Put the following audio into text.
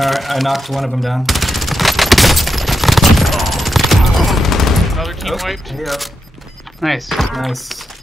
Alright, I knocked one of them down. Another team Oh, wiped. Yep. Nice. Nice.